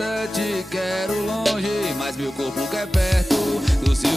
distante, quero longe, mas meu corpo quer perto do seu.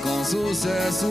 com sucesso.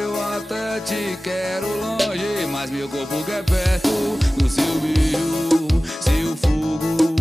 Eu até te quero longe, mas meu corpo quer perto do seu beijo. Se fogo.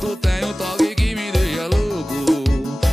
tu tem um toque que me deixa louco.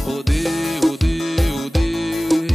Oh, odeio, odeio, oh, odeio.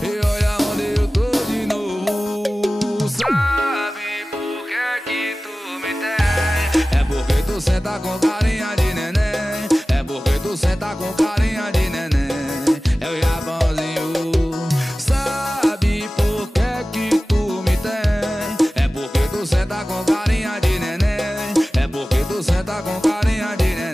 Oh, e olha onde eu tô de novo. Sabe por que, que tu me tem? É porque tu senta com carinho.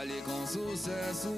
fale com sucesso.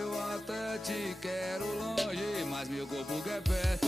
Eu até te quero longe, mas meu corpo quer perto.